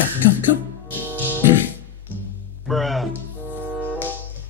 Come, come, come. Bruh.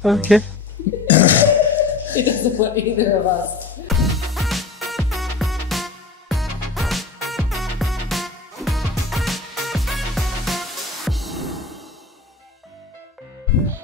Okay. He doesn't want either of us.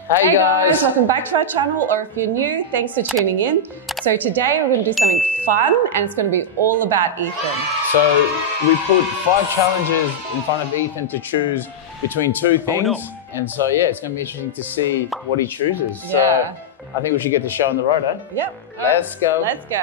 Hey, Hey guys, welcome back to our channel, or if you're new, thanks for tuning in. So today we're going to do something fun, and it's going to be all about Ethan. So we put five challenges in front of Ethan to choose between two things. no. And so yeah, it's gonna be interesting to see what he chooses. Yeah. So I think we should get the show on the road, eh? Yep. Let's go. Let's go.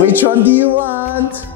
Which one do you want?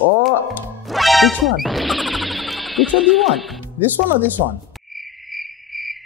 Or which one? Which one do you want? This one or this one?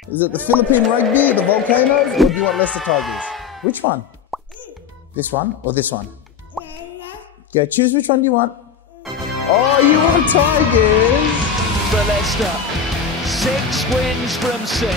Is it the Philippine rugby, the volcanoes, or do you want Leicester Tigers? Which one? This one or this one? Yeah, choose which one do you want. Oh, you want Tigers? for Leicester. Six wins from six.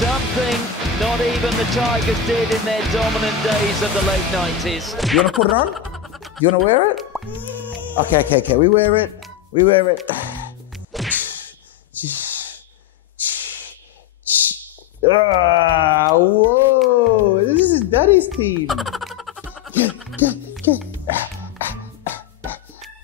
Something not even the Tigers did in their dominant days of the late 90s. You wanna put it on? You wanna wear it? Okay, okay, okay. We wear it. We wear it. Ah, whoa! This is Daddy's team. This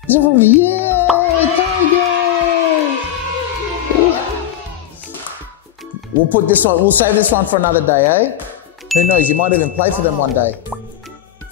is for me. Yeah, Tiger. We'll put this one. We'll save this one for another day, eh? Who knows? You might even play for them one day.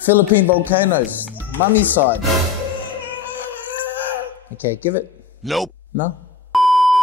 Philippine volcanoes, mummy side. Okay, give it. Nope. No.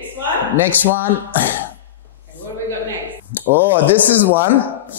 Next one. Next one. What have we got next? Oh, this is one.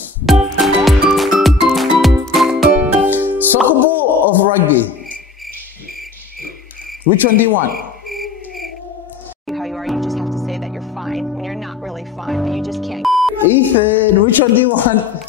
Soccer ball of rugby. Which one do you want? how you are. You just have to say that you're fine when you're not really fine, but you just can't. Ethan, which one do you want?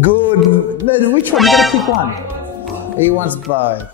Good. Then which one? You gotta pick one. He wants both.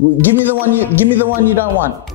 Give me the one you give me the one you don't want.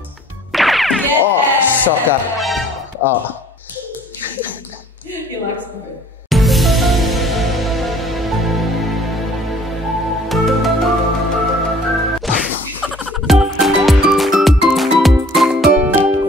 Oh, soccer. Oh. He likes.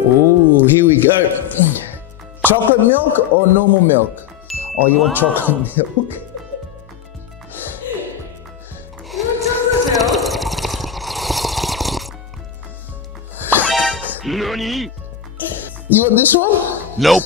Ooh, here we go. Chocolate milk or normal milk? Oh, you want chocolate milk? Nani? You want this one? Nope.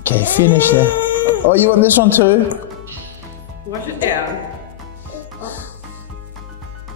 Okay, finish there. Oh, you want this one too? Wash it down.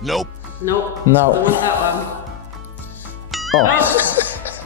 Nope. Nope. No. Don't want that one. Oh,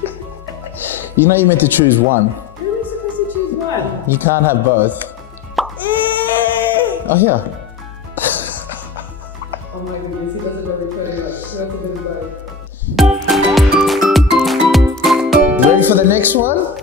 oh. you know you meant to choose one. Who are we supposed to choose one? You can't have both. Eh. Oh, here. Oh my goodness, he doesn't know which one he wants. He wants to do both. Ready for the next one?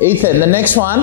Ethan, the next one.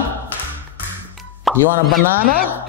You want a banana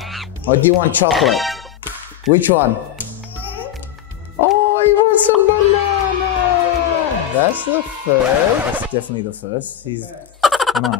or do you want chocolate? Which one? Oh, he wants a banana. That's the first. That's definitely the first. He's, I know.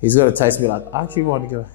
He's got a taste a bit like, I actually want to go.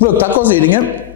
Look, Taco's eating it.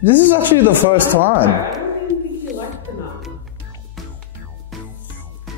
This is actually the first time. I don't even think he likes banana.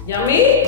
Yummy?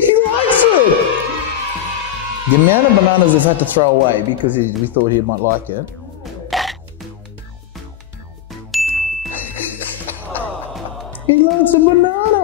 he likes it. The amount of bananas we've had to throw away because he, we thought he might like it.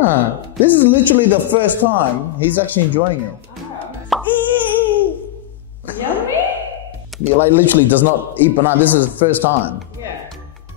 Banana. This is literally the first time he's actually enjoying it. Yummy? He like literally does not eat banana. This is the first time. Yeah.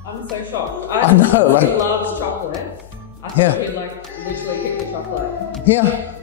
I'm so shocked. I know, like- He loves chocolate. I thought Yeah. he'd like literally pick the chocolate. Here.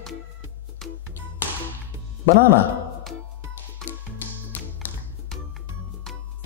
Banana.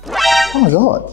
Oh my god.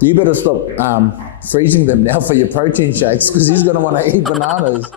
You better stop um, freezing them now for your protein shakes because he's going to want to eat bananas.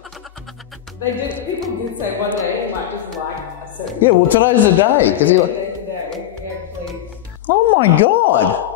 They did. People did say one day it might just like a certain Yeah, well, today's the day because he like, day today. Yeah, please. oh my god.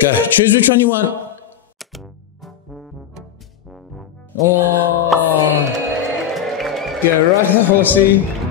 Go, choose which one you want. Oh, go right horsey.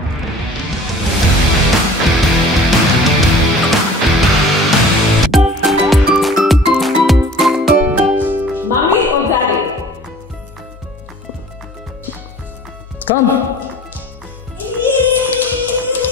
Come.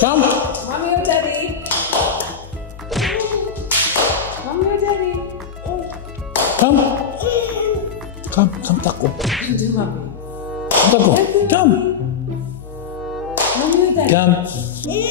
Come. Mummy or daddy? Mummy or daddy? Come. Come, come, Taco. Do mummy. Taco. Come. Mummy or daddy? Come.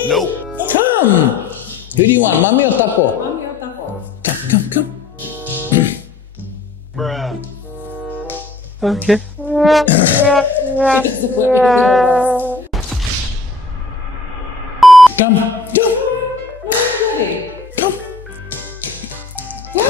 Nope. Come. Who do you want, mommy or Taco? Mummy or taco? Come, come, come. Bruh. Okay. Come. Come. Daddy? Come.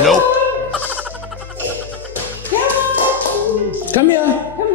Nope. Come here. Come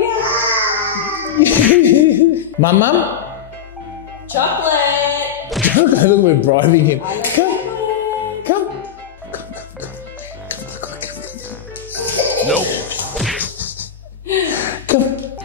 here. Mum, mum. Chocolate. Look, we're bribing him. Come. Come. Come, come, come. Nope. Come.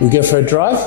We go for a drive?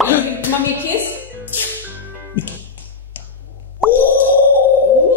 Mummy a kiss?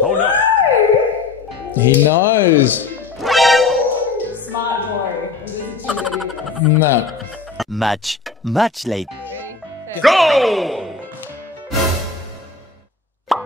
Oh no. He knows. Smart boy. This is too many. No. Much, much later. Go!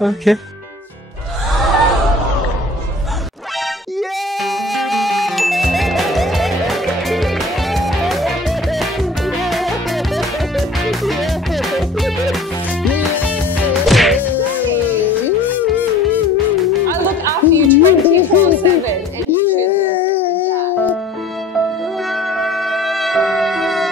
Okay.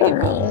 I give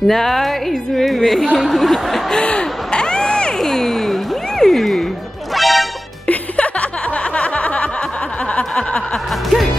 No, he's moving. hey, you! Go!